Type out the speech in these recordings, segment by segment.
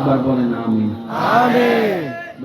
একবার বলেন আমি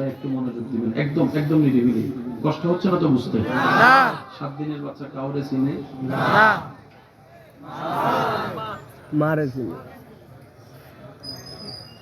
একটু মনোযোগ দিবেন। একদম একদম নিরিবিলি কষ্ট হচ্ছে না তো বুঝতে? না। সাত দিনের বাচ্চা কাউরে চিনে? না। মারেছি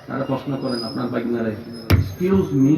তারা প্রশ্ন করেন আপনার বাইকনারে এক্সকিউজ মি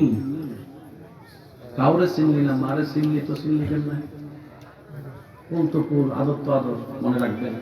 কাউরে চিনলি না মারে চিনলি তো চিনলি কেন? না কুল তো কুল আদর তো আদর মনে রাখবেন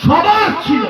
সবার ছিল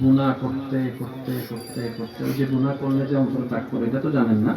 গুণা করতে করতে করতে করতে ওই যে গুণা করলে যে অন্তর ত্যাগ করে এটা তো জানেন না?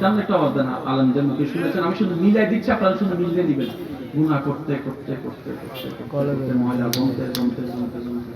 জানলে একটা অবদান না আলমদের মুখে শুনেছেন আমি শুধু মিলাই দিচ্ছি আপনারা শুধু মিলিয়ে দিবেন। গুণা করতে করতে করতে করতে ময়লা জমতে জমতে জমতে জমতে।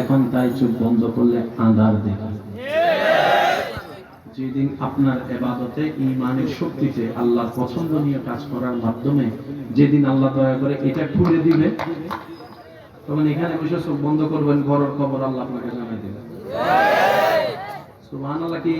এখন তাই চোখ বন্ধ করলে আঁধার দেখি যেদিন আপনার এবাদতে ইমানের শক্তিতে আল্লাহ পছন্দ নিয়ে কাজ করার মাধ্যমে যেদিন আল্লাহ দয়া করে এটা খুলে দিবে তখন এখানে বসে চোখ বন্ধ করবেন ঘরের খবর আল্লাহ আপনাকে জানাই দেবে সুবহানাল্লাহ কি?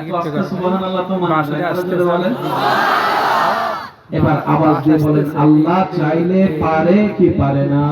এত আস্তে সুবহানাল্লাহ তো মানা যায় না, জোরে বলেন। এবার আওয়াজ দিয়ে বলেন আল্লাহ চাইলে পারে কি পারে না?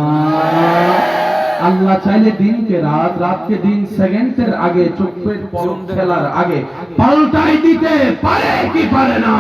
আল্লাহ চাইলে দিনকে রাত রাতকে দিন সেকেন্ডের আগে চোখের পলক ফেলার আগে পাল্টাই দিতে পারে কি পারে না?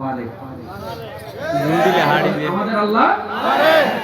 পারে আমাদের আল্লাহ?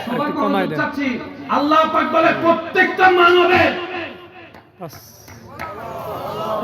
সবার কথা চাচ্ছি। আল্লাহ পাক বলে প্রত্যেকটা মানবের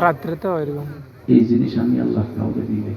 রাত্রে তো এরকম। এই জিনিস আমি আল্লাহ কাউকে দিই নাই।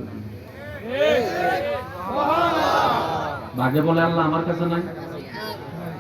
বাঘে বলে আল্লাহ আমার কাছে নাই।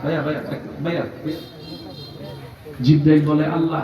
ভাইয়া ভাইয়া ভাইয়া। জিব্রাইল বলে আল্লাহ।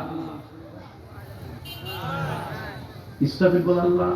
ইসরাফিল বলে আল্লাহ।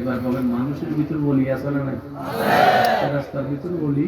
এবার বলেন মানুষের ভিতর বলি আছে না নাই? রাস্তার ভিতর বলি?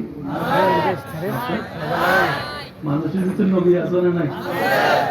মানুষের ভিতর নবী আছে না নাই?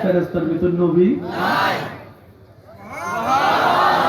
ফেরেস্তার ভিতর নবী?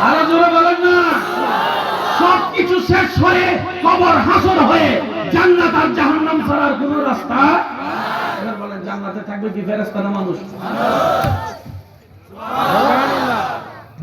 আরও জোরে বলেন না। সব কিছু শেষ হয়ে কবর হাসর হয়ে জান্নাত আর জাহান্নাম ছাড়ার কোন রাস্তা এবার বলেন জান্নাতে থাকবে কি না মানুষ?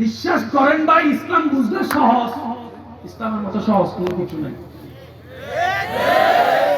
বিশ্বাস করেন বা ইসলাম বুঝলে সহজ। ইসলামের মতো সহজ কোনো কিছু নেই।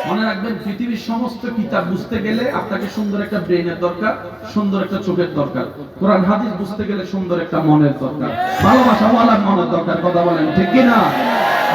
মনে রাখবেন, পৃথিবীর সমস্ত কিতাব বুঝতে গেলে আপনাকে সুন্দর একটা ব্রেনের দরকার, সুন্দর একটা চোখের দরকার। কোরআন, হাদিস বুঝতে গেলে সুন্দর একটা মনের দরকার। ভালোবাসা ওয়ালার মনের দরকার, কথা বলেন, ঠিক কিনা?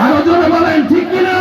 আরও জোরে বলেন, ঠিক কিনা?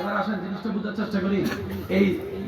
এবার আসেন, জিনিসটা বুঝার চেষ্টা করি। এই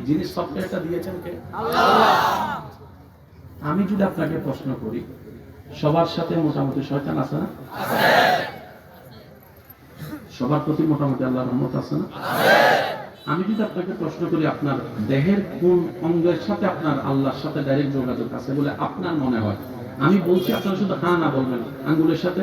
জিনিস সফটওয়্যারটা দিয়েছেন কে? আমি যদি আপনাকে প্রশ্ন করি, সবার সাথে মোটামুটি শয়তান আছে না? সবার প্রতি মোটামুটি আল্লাহর রহমত আছে না? আমি যদি আপনাকে প্রশ্ন করি আপনার দেহের কোন অঙ্গের সাথে আপনার আল্লাহর সাথে ডাইরেক্ট যোগাযোগ আছে বলে আপনার মনে হয়? আমি বলছি আপনারা শুধু হ্যাঁ না বলবেন। আঙ্গুলের সাথে?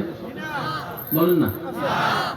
বলেন না।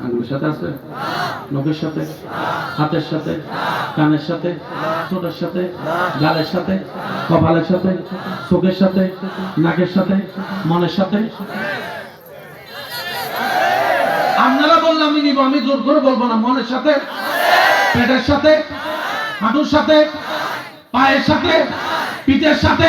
আঙ্গুলের সাথে আছে? নখের সাথে? হাতের সাথে? কানের সাথে? ঠোঁটের সাথে? গালের সাথে? কপালের সাথে? চোখের সাথে? নাকের সাথে? মনের সাথে আপনারা বললে আমি নিব, আমি জোর করে বলব না। মনের সাথে, পেটের সাথে, হাঁটুর সাথে, পায়ের সাথে, পিঠের সাথে,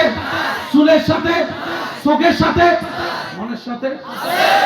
চুলের সাথে, চোখের সাথে, মনের সাথে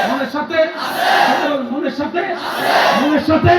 মনের সাথে মনের সাথে মনের সাথে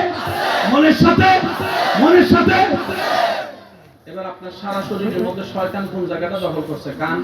মনের সাথে মনের সাথে। এবার আপনার সারা কোন জায়গাটা করছে? কান?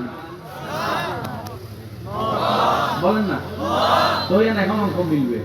বলেন না। তো এখন অঙ্ক মিলবে।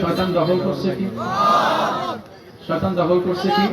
শয়তান দখল করছে কি? শয়তান দখল করছে কি?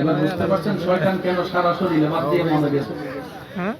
এবার বুঝতে পারছেন শয়তান কেন সারা শরীরে বাদ দিয়ে মনে গেছে? হ্যাঁ?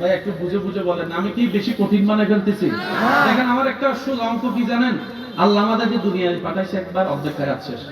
ভাই একটু বুঝে বুঝে বলেন আমি কি বেশি কঠিন মানে ফেলতেছি? দেখেন আমার একটা সুদ অঙ্ক কি জানেন? আল্লাহ আমাদেরকে দুনিয়ায় পাঠাইছে একবার অর্ধেক হায়াত শেষ।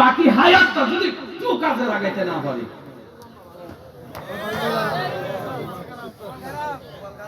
বাকি হায়াতটা যদি একটু কাজে লাগাইতে না পারি।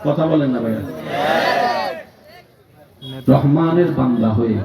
কথা বলেন না ভাইয়া। রহমানের বান্দা হয়ে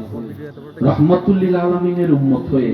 রহমতুল্লিল আলমিনের উম্মত হয়ে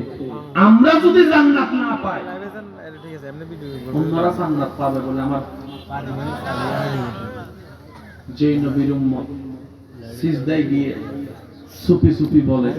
আমরা যদি জান্নাত না পাই অন্যরা জান্নাত পাবে বলে আমার যে নবীর উম্মত সিজদায় গিয়ে সুপি সুপি বলে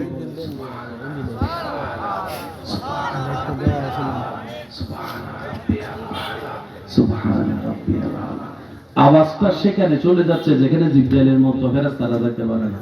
সুবহান রাব্বিয়াল আ'লা আওয়াজটা সেখানে চলে যাচ্ছে যেখানে জিব্রাইলের মতো ফেরেশতারা যেতে পারে না।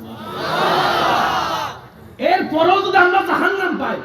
এরপরেও যদি আমরা জাহান্নাম পাই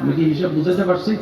আমি কি হিসাব বুঝাতে পারছি?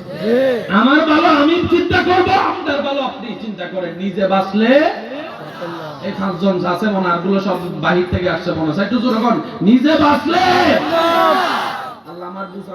আমার ভালো আমি চিন্তা করব আপনার ভালো আপনি চিন্তা করেন নিজে বাঁচলে এই পাঁচজন আছে মনে আরগুলো সব বাহির থেকে আসছে মনে হয়। একটু জোরে নিজে বাঁচলে বুঝ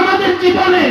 আমাদের জীবনে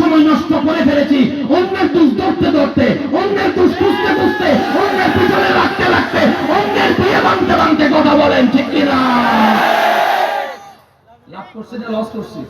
সময় নষ্ট করে ফেলেছি। অন্যের দোষ ধরতে ধরতে, অন্যের দোষ খুঁজতে খুঁজতে, অন্যের পিছনে লাগতে লাগতে অন্যের বিয়ে ভাঙতে ভাঙতে কথা বলেন, ঠিক কিনা? লাভ করছি না লস করছি?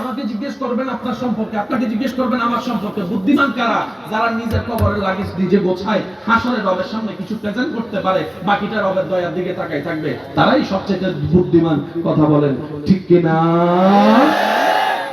আমাকে জিজ্ঞেস করবেন আপনার সম্পর্কে, আপনাকে জিজ্ঞেস করবেন আমার সম্পর্কে। বুদ্ধিমান কারা? যারা নিজের কবরের লাগিস নিজে গোছায়, হাসরের রবের সামনে কিছু প্রেজেন্ট করতে পারে, বাকিটা রবের দয়ার দিকে তাকাই থাকবে। তারাই সবচেয়ে বুদ্ধিমান, কথা বলেন। ঠিক কিনা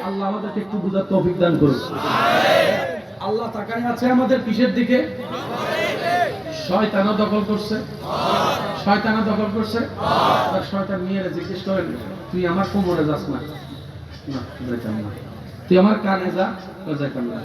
আল্লাহ আমাদেরকে একটু বুঝার তৌফিক দান করুন। আল্লাহ তাকাই আছে আমাদের পিছের দিকে। শয়তানও দখল করছে। শয়তানও দখল করছে। আর শয়তান নিয়ে জিজ্ঞেস করেন তুই আমার কোমরে যাস না? না, যাইতাম না। তুই আমার কানে যা যাইতাম না।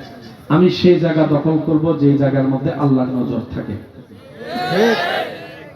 আমি সেই জায়গা দখল করব যে জায়গার মধ্যে আল্লাহর নজর থাকে।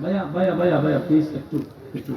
ভাইয়া ভাইয়া ভাইয়া ভাইয়া প্লিজ একটু একটু।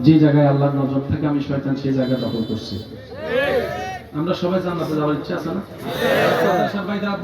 যে জায়গায় আল্লাহর নজর থাকে আমি শয়তান সেই জায়গা দখল করছি। আমরা সবাই জান্নাতে যাওয়ার ইচ্ছা আছে না?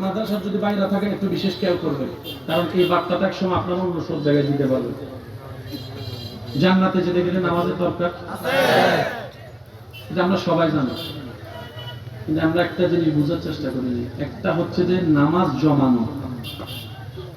মাদ্রাসার যদি বাইরে থাকে, একটু বিশেষ কেউ করবে কারণ এই বার্তাটা এক সময় আপনার অন্য সব জায়গায় দিতে পারবে। জান্নাতে যেতে গেলে নামাজের দরকার? আমরা সবাই জানি। কিন্তু আমরা একটা জিনিস বোঝার চেষ্টা করি একটা হচ্ছে যে নামাজ জমানো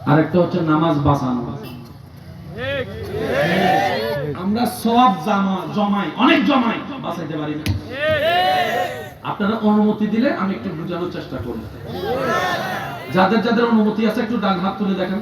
আর একটা হচ্ছে নামাজ বাঁচানো। আমরা সব জামা জমাই, অনেক জমাই, বাঁচাইতে পারি না। আপনারা অনুমতি দিলে আমি একটু বোঝানোর চেষ্টা করব। যাদের যাদের অনুমতি আছে একটু ডান হাত তুলে দেখেন।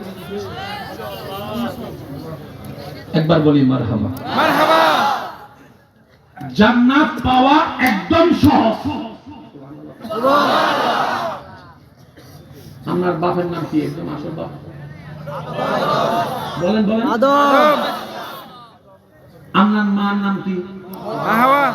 একবার বলি মারহাবা। জান্নাত পাওয়া একদম সহজ। আপনার বাপের নাম কি? একদম আসল বাপ। বলেন বলেন। আদম। আপনার মার নাম কি?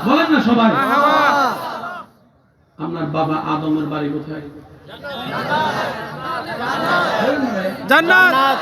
বলেন না সবাই। আপনার বাবা আদমের বাড়ি কোথায়। জান্নাত।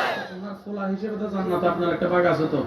হিসেবে তো জান্নাত আপনার একটা ভাগ আছে তো?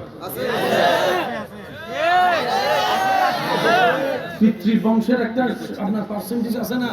পিতৃ বংশের একটা আপনার পার্সেন্টেজ আছে না?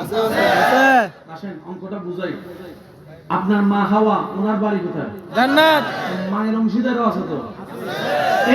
আসেন অঙ্কটা বুঝাই। আপনার মা হাওয়া ওনার বাড়ি কোথায়? জান্নাত। মায়ের অংশীদারও আছে তো?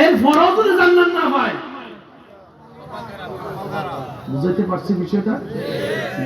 এর পরেও যদি জান্নাত না পায় বুঝাইতে পারছি বিষয়টা?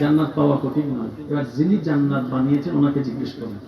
জান্নাত পাওয়া কঠিন নয়। এবার যিনি জান্নাত বানিয়েছেন, ওনাকে জিজ্ঞেস করেন।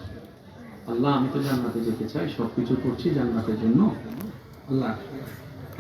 আল্লাহ, আমি তো জান্নাতে যেতে চাই সব কিছু করছি জান্নাতের জন্য। আল্লাহ,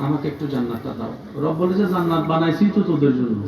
আমাকে একটু জান্নাতটা দাও। রব বলে যে, জান্নাত বানাইছি তো তোদের জন্য।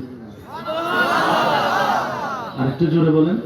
আর একটু জোরে বলেন।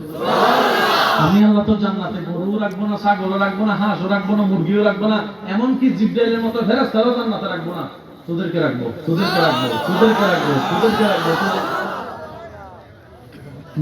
আমি আল্লাহ তো জান্নাতে গরু রাখব না, ছাগলও রাখব না, হাঁসও রাখব না, মুরগিও রাখব না, এমনকি জিব্রাইলের মতো ফেরেশতারও জান্নাতে রাখব না। তোদেরকে রাখব তোদেরকে রাখব তোদেরকে রাখব তোদেরকে রাখব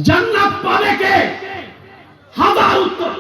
জান্নাত পাবে কে? হাজার উত্তর।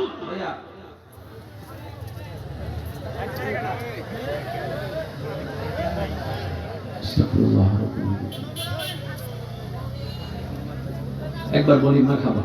একবার বলি মা খাবা।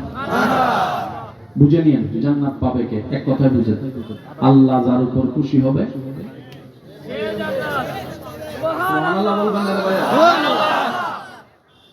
বুঝে নিয়েন জান্নাত পাবে কে? এক কথায় বুঝে। আল্লাহ যার উপর খুশি হবে সুবহানাল্লাহ বলবেন না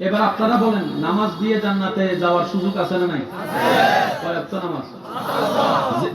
এবার আপনারা বলেন নামাজ দিয়ে জান্নাতে যাওয়ার সুযোগ আছে না নাই? কয়েক নামাজ।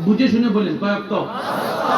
বুঝে শুনে বলেন কয়েক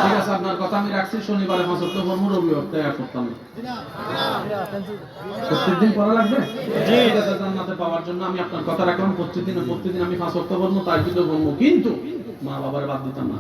ঠিক আছে আপনার কথা আমি রাখছি শনিবারে পাঁচ সপ্তাহ কর্ম রবিবার তো এক আমি প্রত্যেকদিন পড়া লাগবে? ঠিক আছে জান্নাতে পাওয়ার জন্য আমি আপনার কথা রাখলাম প্রত্যেকদিন প্রত্যেকদিন আমি পাঁচ সপ্তাহ করব তার কিন্তু করব কিন্তু মা বাবার বাদ দিতাম না।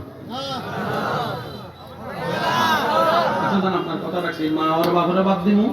আচ্ছা আপনার কথা রাখছি। মা আর বাবারা বাদ দিমু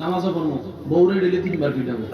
নামাজও বউরে ডেলে তিনবার পিটাবো।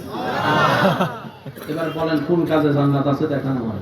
এবার বলেন কোন কাজে জান্নাত আছে দেখান আমার।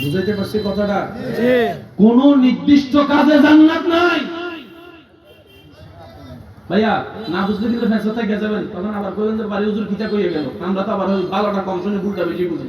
বুঝাইতে পারছি কথাটা? কোন নির্দিষ্ট কাজে জান্নাত নাই। ভাইয়া, না থেকে যাবেন। তখন আবার বাড়ি হুজুর কইয়ে গেল। আমরা তো আবার ওই বারোটা কম শুনে ভুলটা বেশি বুঝি।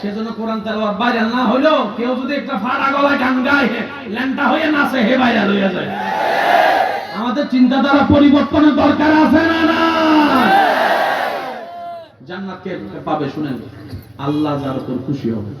সেজন্য কোরআন ভাইরাল না কেউ যদি একটা ফাড়া গলায় গান গায়, ল্যাংটা হয়ে নাচে, হে হইয়া যায়। আমাদের চিন্তাধারা পরিবর্তনের দরকার আছে না না জান্নাত কে পাবে শুনেন? আল্লাহ যার উপর খুশি হবে।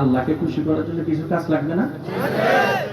আল্লাহকে খুশি করার জন্য কিছু কাজ লাগবে না?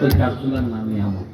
ওই কাজগুলোর নামই আমল।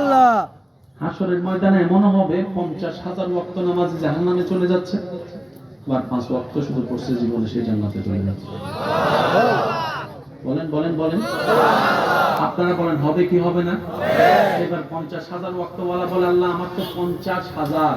আল্লাহ হাসরের ময়দানে এমন হবে পঞ্চাশ হাজার ওয়াক্ত নামাজ জাহান নামে চলে যাচ্ছে। আবার পাঁচ ওয়াক্ত শুধু পড়ছে জীবনে সেই জান্নাতে চলে যাচ্ছে। বলেন বলেন বলেন। আপনারা বলেন হবে কি হবে না? এবার পঞ্চাশ হাজার ওয়াক্তওয়ালা বলে আল্লাহ আমার তো পঞ্চাশ হাজার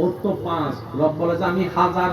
ওর তো পাঁচ। রব বলে যে, আমি হাজার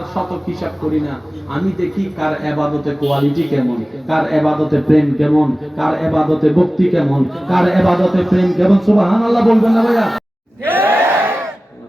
হিসাব করি না। আমি দেখি কার এবাদতে কোয়ালিটি কেমন, কার এবাদতে প্রেম কেমন, কার এবাদতে ভক্তি কেমন, কার এবাদতে প্রেম কেমন। সুবহানাল্লাহ বলবেন না ভাইয়া।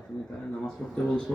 তুমি নামাজ পড়তে বলছো?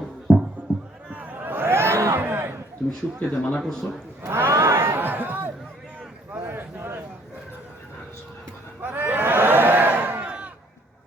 তুমি সুখ খেতে মানা করছ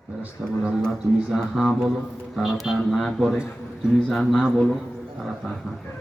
ফেরেশতা বলে আল্লাহ তুমি যা হ্যাঁ বলো, তারা তা না করে। তুমি যা না বলো, তারা তা হ্যাঁ করে।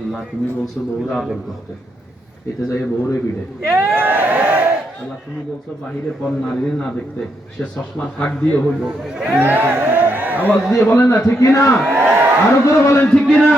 আল্লাহ, তুমি বলছো বউরা আদর করতে। এতে যাই বউরে বিড়ে আল্লাহ, তুমি বলছো বাহিরে পর নারীরে না দেখতে, সে চশমা ফাঁক দিয়ে হইল আওয়াজ দিয়ে বলেন না, ঠিক না আরও করে বলেন, ঠিক না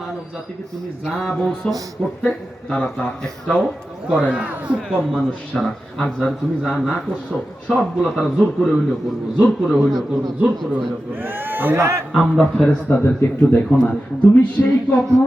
মানব জাতিকে তুমি যা বলছো করতে, তারা তা একটাও করে না। খুব কম মানুষ ছাড়া আর যারা তুমি যা না করছ, সবগুলো তারা জোর করে হইলেও করব, জোর করে হইলেও করব, জোর করে হইলেও করব। আল্লাহ, আমরা ফেরেস্তাদেরকে একটু দেখো না। তুমি সেই কখন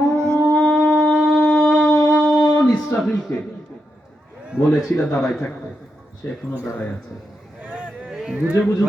ইসরাফিলকে বলেছিলে দাঁড়াই থাকতে? সে এখনও দাঁড়াই আছে। বুঝে বুঝে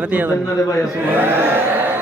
ভাই সুবহানাল্লাহ।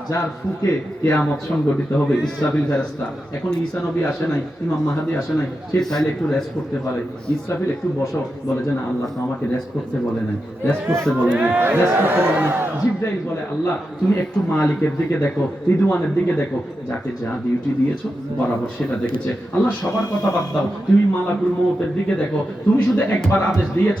যার ফুকে কিয়ামত সংগঠিত হবে, ইসরাফিল ফেরেশতা। এখন ঈসা নবী আসে নাই, ইমাম মাহাদি আসে নাই, সে চাইলে একটু রেস্ট করতে পারে। ইসরাফিল একটু বসো, বলে যে, না, আল্লাহ তো আমাকে রেস্ট করতে বলে নাই রেস্ট করতে বলে নাই রেস্ট করতে বলে নাই। জিব্রাইল বলে, আল্লাহ, তুমি একটু মালিকের দিকে দেখো, রিদওয়ানের দিকে দেখো, যাকে যা ডিউটি দিয়েছ, বরাবর সেটা দেখেছে। আল্লাহ, সবার কথা বাদ দাও, তুমি মালাকুল মৌতের দিকে দেখো, তুমি শুধু একবার আদেশ দিয়েছ,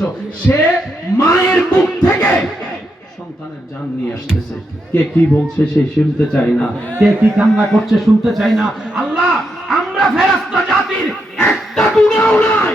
সে মায়ের বুক থেকে সন্তানের নিয়ে আসতেছে। কে কি বলছে সে শুনতে চাই না। কে কি কান্না করছে শুনতে চাই না। আল্লাহ আমরা জাতির একটা গুনাহও নাই।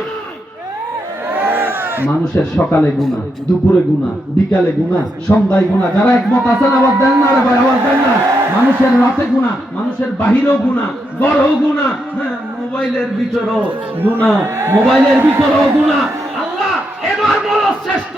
মানুষের সকালে গুণা দুপুরে গুণা বিকালে গুণা সন্ধ্যায় গুণা যারা একমত আছেন আবার দেন না ভাই আবার দেন না। মানুষের রাতে গুণা মানুষের বাহিরেও গুণা গড়ও গুণা হ্যাঁ, মোবাইলের ভিতরেও গুণা মোবাইলের ভিতরেও গুণা আল্লাহ এবার বলো শ্রেষ্ঠ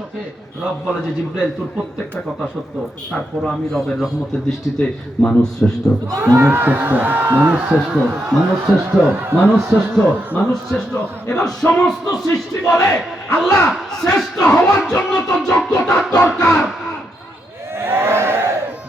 শ্রেষ্ঠকে রব বলে যে, জিব্রাইল, তোর প্রত্যেকটা কথা সত্য। তারপর আমি রবের রহমতের দৃষ্টিতে মানুষ শ্রেষ্ঠ মানুষ শ্রেষ্ঠ মানুষ শ্রেষ্ঠ মানুষ শ্রেষ্ঠ মানুষ শ্রেষ্ঠ মানুষ শ্রেষ্ঠ। এবার সমস্ত সৃষ্টি বলে, আল্লাহ শ্রেষ্ঠ হওয়ার জন্য তো যোগ্যতার দরকার।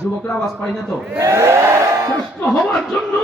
যুবকরা আওয়াজ পাই না তো? শ্রেষ্ঠ হওয়ার জন্য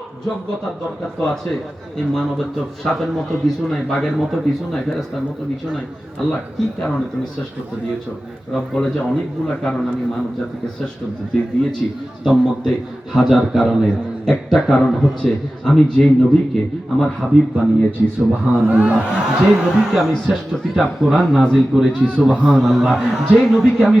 যোগ্যতার দরকার তো আছে। এই মানবের তো সাপের মতো কিছু নাই, বাঘের মতো কিছু নাই ফেরাস্তার মতো কিছু নাই। আল্লাহ কি কারণে তুমি শ্রেষ্ঠত্ব দিয়েছ? রব বলে যে অনেকগুলা কারণ আমি মানব জাতিকে শ্রেষ্ঠত্ব দিয়ে দিয়েছি। তোর মধ্যে হাজার কারণের একটা কারণ হচ্ছে আমি যেই নবীকে আমার হাবিব বানিয়েছি সুবহান আল্লাহ যেই নবীকে আমি শ্রেষ্ঠ কিতাব কোরআন নাজিল করেছি সুবহান আল্লাহ যেই নবীকে আমি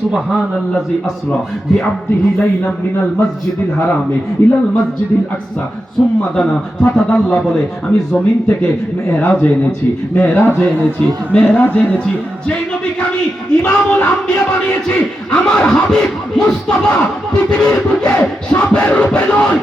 সুবহান আল্লাজি আসরা বি আবদিহি লাইলাম মিনাল মসজিদিল হারামে ইলাল মসজিদিল আকসা সুম্মা দানা ফাতাদাল্লাহ বলে, আমি জমিন থেকে মেরাজে এনেছি মেরাজে এনেছি মেরাজে এনেছি। যেই নবীকে আমি ইমামুল আম্বিয়া বানিয়েছি, আমার হাবিব মুস্তাফা পৃথিবীর বুকে সাপের রূপে নয়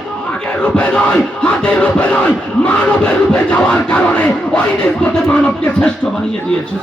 বাঘের রূপে নয় হাতের রূপে নয় মানবের রূপে যাওয়ার কারণে ওই নিষ্পতে মানবকে শ্রেষ্ঠ বানিয়ে দিয়েছে।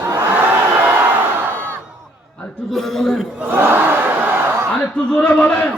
আরেকটু জোরে বলেন। আরেকটু জোরে বলেন।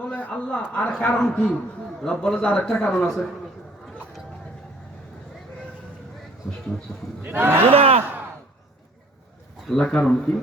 বলে আল্লাহ আর কারণ কি? রব বলে যে আরেকটা কারণ আছে। আল্লাহ কারণ কি?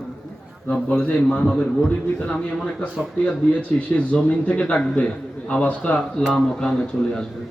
রব বলে যে মানবের বডির ভিতরে আমি এমন একটা সফটওয়্যার দিয়েছি, সে জমিন থেকে ডাকবে, আওয়াজটা লাম ও কানে চলে আসবে।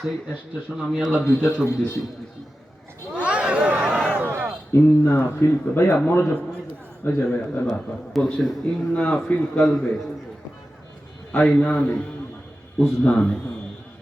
সেই স্টেশন আমি আল্লাহ দুইটা চোখ দিছি ইন্না ফিল ভাইয়া, মনোযোগ। ওই যে ভাইয়া বলছেন, ইন্না ফিল কালবে আইনানে, উজনানে।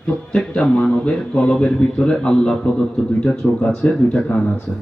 প্রত্যেকটা মানবের কলবের ভিতরে আল্লাহ প্রদত্ত দুইটা চোখ আছে, দুইটা কান আছে।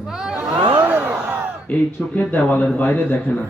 এই চোখে দেওয়ালের বাইরে দেখে না,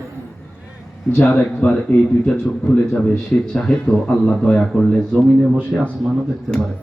যার একবার এই দুইটা চোখ খুলে যাবে, সে চাহে তো আল্লাহ দয়া করলে জমিনে বসে আসমানও দেখতে পারে।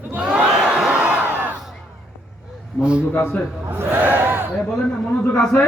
মনোযোগ আছে? বলেন না, মনোযোগ আছে?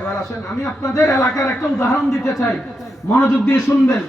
এবার আসেন, আমি আপনাদের এলাকার একটা উদাহরণ দিতে চাই। মনোযোগ দিয়ে শুনবেন।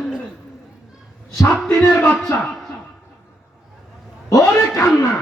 সাত দিনের বাচ্চা। ওরে কান্না।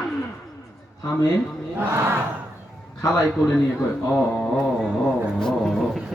থামে। খালাই কোলে নিয়ে কয়, ও।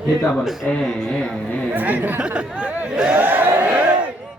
এটা এ।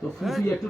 তো একটু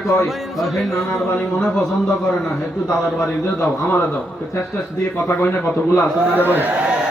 কয় হে বাড়ি মনে পছন্দ করে না। একটু দাদার বাড়ি দাও, আমারে দাও। দিয়ে কথা না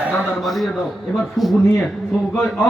দাদার দাও। এবার ফুফু নিয়ে, ফুফু কয় ও।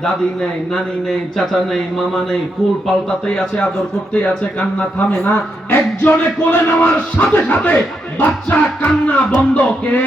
দাদি নেই নানি নেই, চাচা নেই, মামা নেই কুল পাল্টাতেই আছে, আদর করতেই আছে, কান্না থামে না। একজনে কোলে নেওয়ার সাথে সাথে বাচ্চা কান্না বন্ধ কে?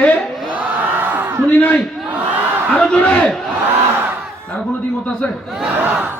শুনি নাই? আরও জোরে? কারও কোনো দ্বিমত আছে?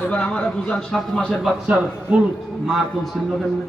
এবার আমার বুঝান সাত মাসের বাচ্চার ফুল মার কোন চিহ্ন কেমনে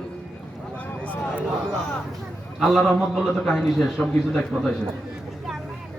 আল্লাহ রহমত বললে তো কাহিনী শেষ সবকিছু দেখ কথা শেষ।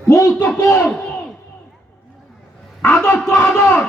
কুল তো কুল আদর তো আদর।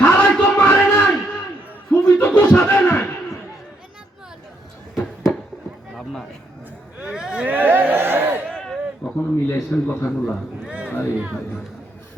খালাই তো মারে নাই ফুবি তো গোসা দেয় নাই। কখনো মিলাইছেন কথাগুলা? আরে।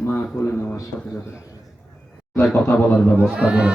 মা কোলে নেওয়ার সাথে সাথে। কথা বলার ব্যবস্থা করে।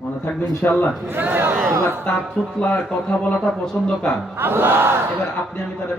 মনে থাকবে ইনশাল্লাহ এবার তার কথা বলাটা পছন্দ কার? এবার আপনি, আমি তার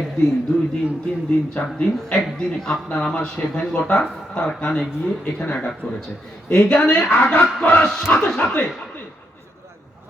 একদিন, দুই দিন, তিন দিন, চার দিন, একদিন আপনার আমার সে ব্যঙ্গটা তার কানে গিয়ে এখানে আঘাত করেছে। এই গানে আঘাত করার সাথে সাথে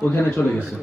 ওখানে চলে গেছে।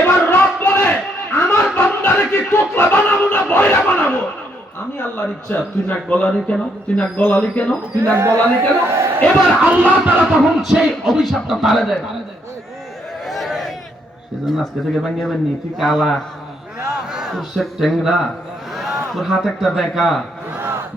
এবার রব বলে আমার বান্দারে কি তোতলা বানাবো না বয়রা বানাবো। আমি আল্লাহর ইচ্ছা, তুই নাক গলালি কেন? তুই নাক গলালি কেন? তুই নাক গলালি কেন? এবার আল্লাহ তারা তখন সেই অভিশাপটা তারে দেয়। সেজন্য আজকে থেকে ভাঙিয়ে নি তুই কালা, তোর সে টেংরা তোর হাত একটা বেকা।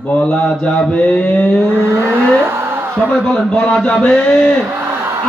বলা যাবে, সবাই বলেন, বলা যাবে,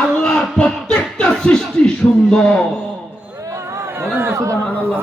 আল্লাহর প্রত্যেকটা সৃষ্টি সুন্দর। বলেন না, সুবহানাল্লাহ।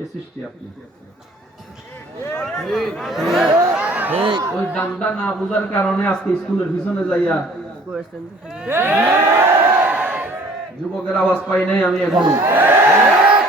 সে সৃষ্টি আপনি ওই না বোঝার কারণে আজকে স্কুলের পিছনে যাইয়া যুবকের আওয়াজ পাই নাই আমি এখনও।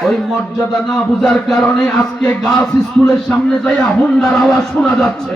ওই মর্যাদা না বোঝার কারণে আজকে গার্লস স্কুলের সামনে যাইয়া হুন্ডার আওয়াজ শোনা যাচ্ছে।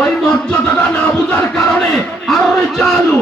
ওই মর্যাদাটা না বুঝার কারণে আর ওই চালু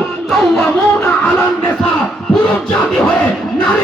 আলান নেসা পুরো জাতি হয়ে বেশরম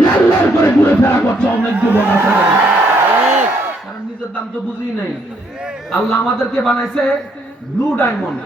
হয়ে লেল করে ঘুরে ফেরা করছে অনেক যুবক আছে। কারণ নিজের দাম তো বুঝি নাই। আল্লাহ আমাদেরকে বানাইছে ব্লু ডায়মন্ড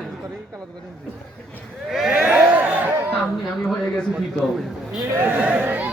আমি আমি হয়ে গেছি ফিত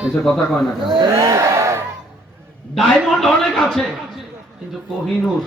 এসে কথা কয় না ডায়মন্ড অনেক আছে কিন্তু কোহিনুর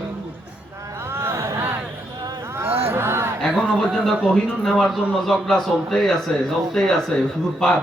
এখনও পর্যন্ত কোহিনুর নেওয়ার জন্য ঝগড়া চলতেই আছে চলতেই আছে। শুধু বা-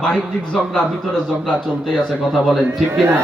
ঝগড়া, ভিতরে ঝগড়া চলতেই আছে, কথা বলেন, ঠিক কিনা?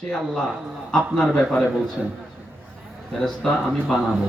সে আল্লাহ আপনার ব্যাপারে বলছেন। ফেরেশতা, আমি বানাবো।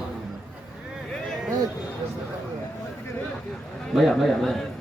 ভাইয়া ভাইয়া ভাইয়া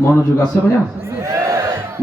মনোযোগ আছে ভাইয়া?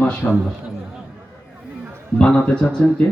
মাশাআল্লাহ। বানাতে চাচ্ছেন কে?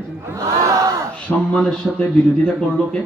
সম্মানের সাথে বিরোধিতা করল কে?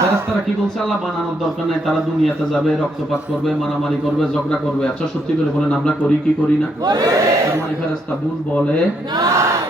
ফেরেশতা কে বলছে? আল্লাহ বানানোর দরকার নাই, তারা দুনিয়াতে যাবে, রক্তপাত করবে, মারামারি করবে, ঝগড়া করবে। আচ্ছা সত্যি করে বলেন, আমরা করি কি করি না? তার মানে ভুল বলে।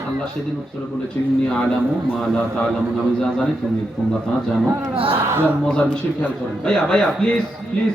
আল্লাহ সেদিন উত্তরে বলেছে, ইন্নী আলামু মা লা আমি যা জানি, তুমি তোমরা তা জানো। মজার বিষয় খেয়াল করেন। ভাইয়া ভাইয়া প্লিজ প্লিজ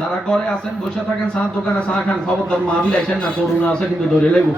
যারা ঘরে আছেন বসে থাকেন চা দোকানে চা খান খবরদার মাহবিল আইসেন না করুণা আছে কিন্তু ধরে লেবু।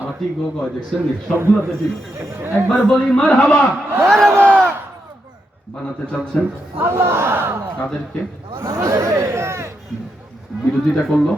আমার ঠিক গো কয় দেখছেন নি? সবগুলোতে ঠিক একবার বলি মার হাবা বানাতে চাচ্ছেন? কাদেরকে? বিরোধিতা করল?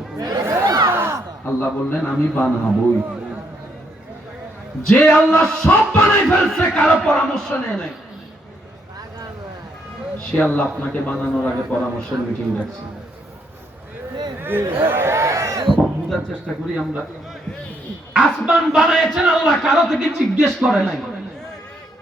আল্লাহ বললেন আমি বানাবই। যে আল্লাহ সব বানাই ফেলছে কারও পরামর্শ নেয় নাই। সে আল্লাহ আপনাকে বানানোর আগে পরামর্শের মিটিং রাখছে বুঝার চেষ্টা করি আমরা। আসমান বানাইছেন, আল্লাহ কারও থেকে জিজ্ঞেস করে নাই।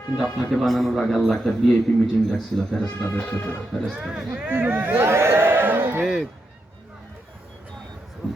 কিন্তু আপনাকে বানানোর আগে আল্লাহ একটা বিআইপি মিটিং রাখছিল ফেরেস্তাদের সাথে ফেরেস্তাদের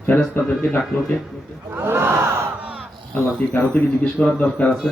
ফেরেস্তাদেরকে ডাকলো কে? আল্লাহ কি কারও থেকে জিজ্ঞেস করার দরকার আছে?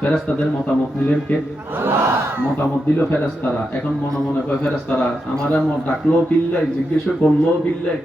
ফেরেস্তাদের মতামত নিলেন কে? মতামত দিল ফেরেস্তারা এখন মনে মনে কয় ফেরেস্তারা আমার ডাকলো কিল্লাই জিজ্ঞেস করল কিল্লাই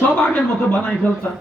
সব আগের মতো বানাই ফেলতাম।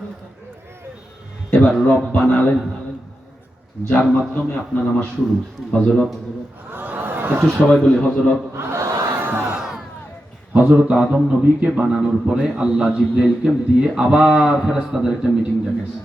এবার রব বানালেন। যার মাধ্যমে আপনার আমার শুরু। হজরত একটু সবাই বলি হজরত হজরত আদম নবীকে বানানোর পরে আল্লাহ জিব্রাইলকে দিয়ে আবার ফেরেশতাদের একটা মিটিং ডেকেছে।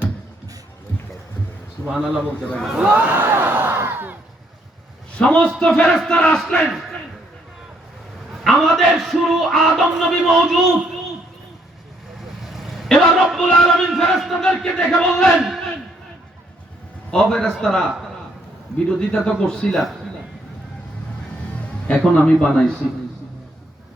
সমস্ত ফেরেশতারা আসলেন। আমাদের শুরু আদম নবী মওজুদ। এবার রব্বুল আলামিন ফেরেশতাদেরকে দেখে বললেন, ও বিরোধিতা তো করছিলা এখন আমি বানাইছি।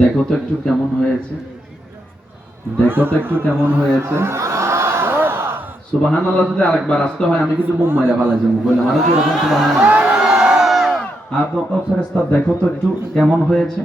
দেখো তো একটু কেমন হয়েছে। দেখো তো একটু কেমন হয়েছে। যদি আরেকবার আসতে হয়, আমি কিন্তু মাইরা যাব। আরও সুবাহান আর ফেরেস্তা দেখো তো একটু কেমন হয়েছে?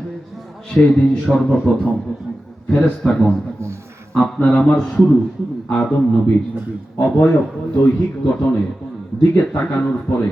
সেই দিন সর্বপ্রথম ফেরেস্তাগণ আপনার আমার শুরু আদম নবীর অবয়ব দৈহিক গঠনের দিকে তাকানোর পরে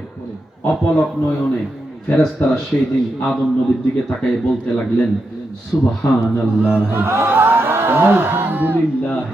অপলক নয়নে ফেরেস্তারা সেই দিন আদম নবীর দিকে তাকাই বলতে লাগলেন, সুবহানাল্লাহ, আলহামদুলিল্লাহ।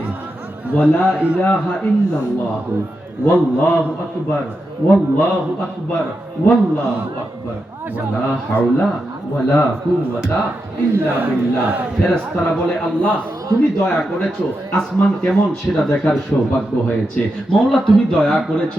আল্লাহ, তুমি দয়া করেছ, আসমান কেমন সেটা দেখার সৌভাগ্য হয়েছে। তুমি দয়া করেছ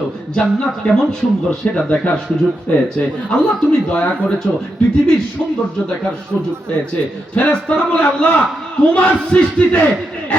কেমন সুন্দর সেটা দেখার সুযোগ পেয়েছে। আল্লাহ, তুমি দয়া করেছ, পৃথিবীর সৌন্দর্য দেখার সুযোগ পেয়েছে। ফেরেস্তারা বলে, আল্লাহ তোমার সৃষ্টিতে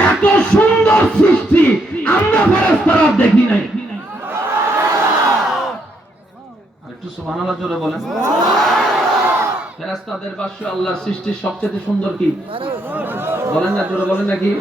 এত সুন্দর সৃষ্টি আমরা ফেরেশতারা দেখি নাই। আরেকটু সুবহানাল্লাহ জোরে বলেন। ফেরেশতাদের ভাষ্য আল্লাহর সৃষ্টির সবচেয়ে সুন্দর কি? বলেন না, জোরে বলেন নাকি?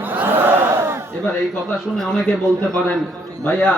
এবার এই কথা শুনে অনেকে বলতে পারেন, ভাইয়া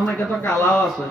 অনেকে তো কালাও আছে?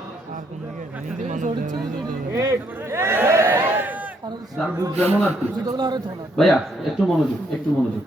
ভাইয়া, একটু মনোযোগ একটু মনোযোগ।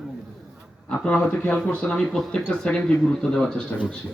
আপনারা হয়তো খেয়াল করছেন, আমি প্রত্যেকটা সেকেন্ডকে গুরুত্ব দেওয়ার চেষ্টা করছি।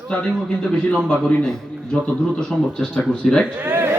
স্টার্টিংও কিন্তু বেশি লম্বা করি নাই, যত দ্রুত সম্ভব চেষ্টা করছি রাইট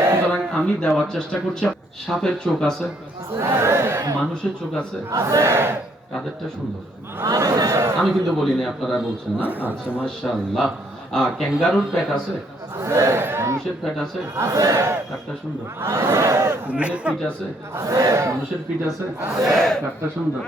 সুতরাং আমি দেওয়ার চেষ্টা করছি, সাপের চোখ আছে, মানুষের চোখ আছে, কাদেরটা সুন্দর? আমি কিন্তু বলি নাই, আপনারা বলছেন না? আচ্ছা মাশাআল্লাহ। ক্যাঙ্গারুর পেট আছে? মানুষের পেট আছে? কাঠটা সুন্দর। কুমিরের পিঠ আছে? মানুষের পিঠ আছে? কাঠটা সুন্দর।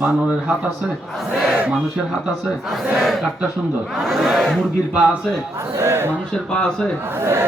বানরের হাত আছে? মানুষের হাত আছে? কাঠটা সুন্দর। মুরগির পা আছে? মানুষের পা আছে?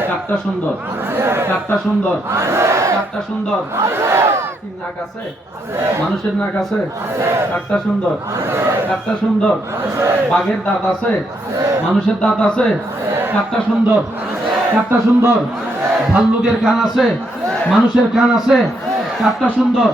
কাঠটা সুন্দর। কাঠটা সুন্দর। কাঠটা সুন্দর। হাতির নাক আছে? মানুষের নাক আছে? কাঠটা সুন্দর। কাঠটা সুন্দর। বাঘের দাঁত আছে? মানুষের দাঁত আছে? কাঠটা সুন্দর। কাঠটা সুন্দর। ভাল্লুকের কান আছে? মানুষের কান আছে? কাঠটা সুন্দর।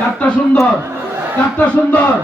কাঠটা সুন্দর। কাঠটা সুন্দর।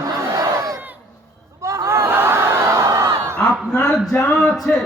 আপনার যা আছে,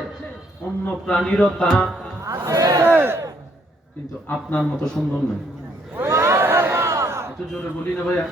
অন্য প্রাণীরও তা কিন্তু আপনার মতো সুন্দর নয়। জোরে বলি না ভাইয়া?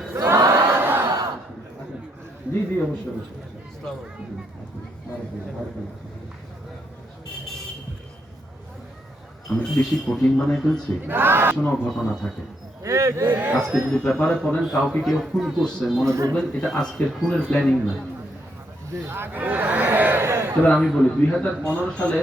জি জি, অবশ্যই আমি কি বেশি কঠিন বানাই ফেলছি। কোনো ঘটনা থাকে। আজকে যদি পেপারে পড়েন কাউকে কেউ খুন করছে, মনে করবেন এটা আজকের খুনের প্ল্যানিং না। এবার আমি বলি, দুই হাজার পনেরো সালে